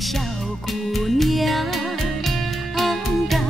小姑娘赶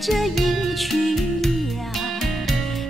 着一群羊，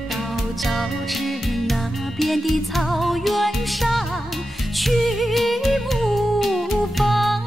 到早池那边的草原上去牧放。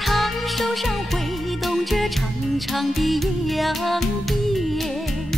她手上挥动着长长的羊鞭，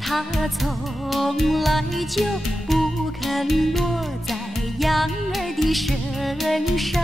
她从来就不肯落在羊儿的身上。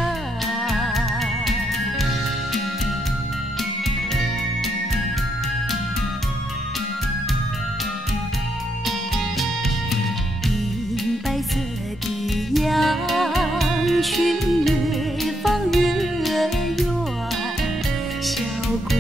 去越放越远，小姑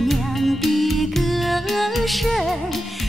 娘的歌声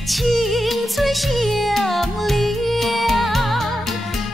清脆响亮，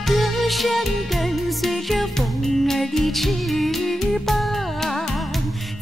歌声跟随着风儿的翅膀，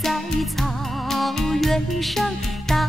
在草原上到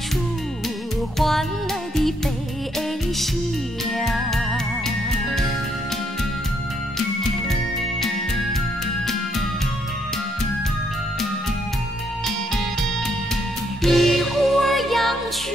处欢乐地飞翔。群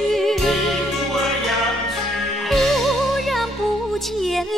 忽然不见了，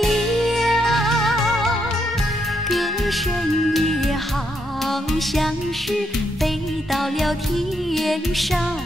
歌声也好像是飞到了天上。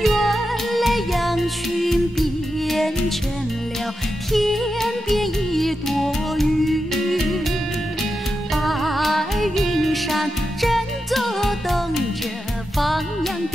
原来羊群变成了天边一朵云，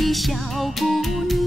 的小姑娘。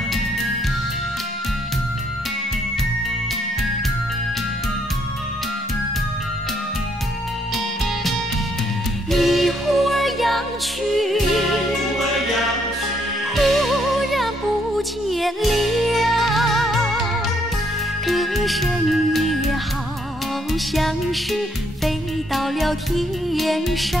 像是飞到了天上。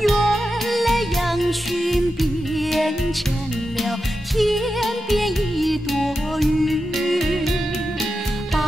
原来羊群变成了天边一朵云，白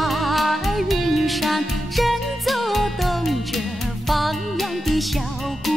云上正走等着放羊的小姑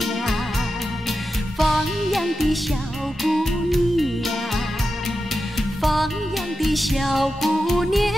娘，放羊的小姑娘，放羊的小姑娘